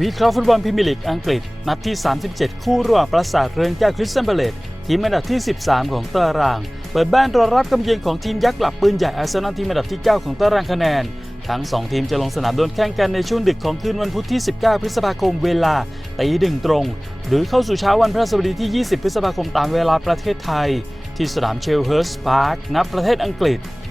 วิเคราะห์ฟุตบอลพรีเมียร์ลีกอังกฤษ นัดที่ 37 คู่ระหว่างปราสาทเรือนแก้วคริสตันเบเลตทีมอันดับที่ 13 ของตาราง เปิดบ้านรอรับกำเยือนของทีมยักษ์หลับปืนใหญ่อาร์เซนอลทีมอันดับที่ 9 ของตารางคะแนน ทั้ง 2 ทีมจะลงสนามดวลแข่งกันในช่วงดึกของคืนวันพุธที่ 19 พฤษภาคมเวลาตีดึงตรง หรือเข้าสู่เช้าวันพฤหัสบดีที่ 20 พฤษภาคมตามเวลาประเทศไทย ที่สนามเชลเฮิร์สพาร์คณประเทศอังกฤษ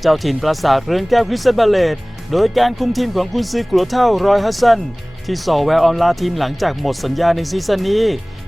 เจ้าถิ่นปราสาทเรือนแก้วคริสตันเบเลตโดยการคุมทีมของคุณซื้อกลัวเท่ารอยฮัสซัน ที่สอแววออนลาทีมหลังจากหมดสัญญาในซีซั่นนี้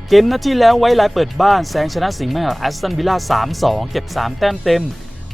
เกมนัดที่แล้วไว้ลายเปิดบ้านแซงชนะสิงห์แมาแอสตันวิลล่า 3-2 เก็บ 3 แต้มเต็ม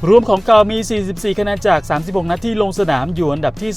รวมของเก่ามี 44 คะแนนจาก 36 นัดที่ลงสนามอยู่อันดับที่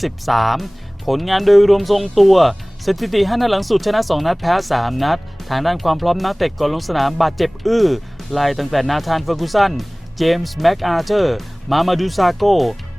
13 ผลงานโดยรวมทรงตัว สถิติ5นัดหลังสุดชนะ 2 นัดแพ้ 3 นัด ทางด้านความพร้อมนักเตะก่อนลงสนามบาดเจ็บอื้อไล่ตั้งแต่นาธานเฟอร์กูสัน เจมส์แม็กอาร์เธอร์ มามาดูซาโก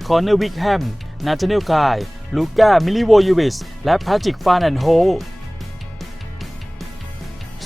คอนเนอร์วิกแฮม นาธาเนลคาย ลูก้า มิลิโวยูวิส และพาจิกฟานแอนโฮ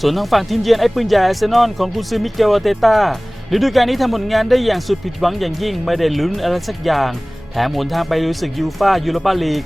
ส่วนทางฝั่งทีมเยือนไอ้ปืนใหญ่อาร์เซนอลของกุนซือมิเกลอาเตต้าฤดูกาลนี้ทำผลงานได้อย่างสุดผิดหวังอย่างยิ่งไม่ได้ลุ้นอะไรสักอย่าง แถมหนทางไปลุยศึกยูฟ่ายูโรปาลีก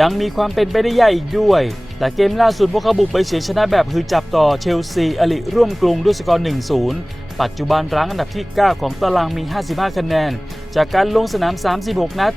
ยังมีความเป็นไปได้ยากอีกด้วย แต่เกมล่าสุดพวกเขาบุกไปเฉยชนะแบบฮือจับต่อเชลซีอลิร่วมกรุงด้วยสกอร์ 1-0 ปัจจุบันรั้งอันดับที่ 9 ของตารางมี 55 คะแนน จากการลงสนาม 36 นัด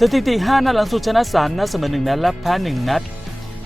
สถิติ 5 นัดหลังสุดชนะ 3 นัดเสมอ 1 นัดและแพ้ 1 นัด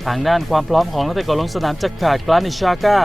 ทางด้านความพร้อมของนักเตะก่อนลงสนามจะขาดกลานิชาก้า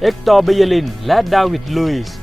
เอ็กตอร์เบเยลิน และดาวิดลุยส์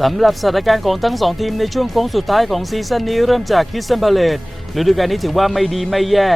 สำหรับสถานการณ์ของทั้ง 2 ทีมในช่วงโค้งสุดท้ายของซีซั่นนี้เริ่มจากคริสตันพาเลตฤดูกาลนี้ถือว่าไม่ดีไม่แย่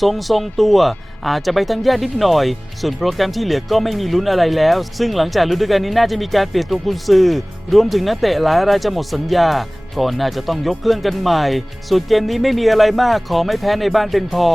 ทรงทรงตัวอาจจะไปทั้งแย่นิดหน่อย ส่วนโปรแกรมที่เหลือก็ไม่มีลุ้นอะไรแล้ว ซึ่งหลังจากฤดูกาลนี้น่าจะมีการเปลี่ยนตัวกุนซือ รวมถึงนักเตะหลายรายจะหมดสัญญา ก่อนน่าจะต้องยกเครื่องกันใหม่ ส่วนเกมนี้ไม่มีอะไรมากขอไม่แพ้ในบ้านเป็นพอ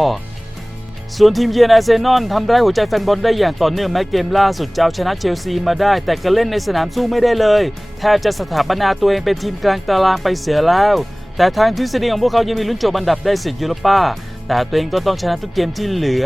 ส่วนทีมเยือนอาร์เซนอลทำร้ายหัวใจแฟนบอลได้อย่างต่อเนื่องแม้เกมล่าสุดจะเอาชนะเชลซีมาได้ แต่การเล่นในสนามสู้ไม่ได้เลยแทบจะสถาปนาตัวเองเป็นทีมกลางตารางไปเสียแล้ว แต่ทางทฤษฎีของพวกเขายังมีลุ้นจบอันดับได้สิทธิ์ยูโรป้าแต่ตัวเองก็ต้องชนะทุกเกมที่เหลือ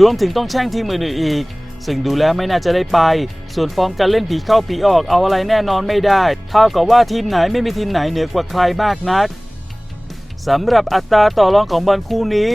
รวมถึงต้องแช่งทีมอื่นๆอีก ซึ่งดูแล้วไม่น่าจะได้ไป ส่วนฟอร์มการเล่นผีเข้าผีออกเอาอะไรแน่นอนไม่ได้ เท่ากับว่าทีมไหนไม่มีทีมไหนเหนือกว่าใครมากนักสำหรับอัตราต่อรองของบอลคู่นี้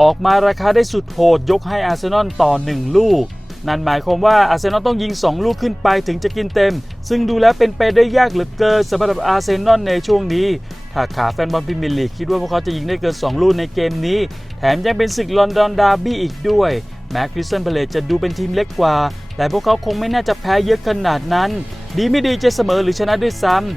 ออกมาราคาได้สุดโหดยกให้อาร์เซนอลต่อ 1 ลูก นั่นหมายความว่าอาร์เซนอลต้องยิง 2 ลูกขึ้นไปถึงจะกินเต็ม ซึ่งดูแล้วเป็นไปได้ยากเหลือเกินสำหรับอาร์เซนอลในช่วงนี้ ถ้าขาแฟนบอลพรีเมียร์ลีกคิดว่าพวกเขาจะยิงได้เกิน 2 ลูกในเกมนี้ แถมยังเป็นศึกลอนดอนดาร์บี้อีกด้วย แม้คริสตันเบเลตจะดูเป็นทีมเล็กกว่า แต่พวกเขาคงไม่น่าจะแพ้เยอะขนาดนั้น ดีไม่ดีจะเสมอหรือชนะด้วยซ้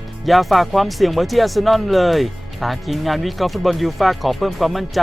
ำอย่าฝากความเสี่ยงไว้ที่อาร์เซนอลเลยทางทีมงานวิเคราะห์ฟุตบอลยูฟ่าขอเพิ่มความมั่นใจ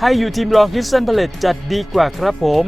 ให้อยู่ทีมรองคริสตันเบเลตจัดดีกว่าครับผม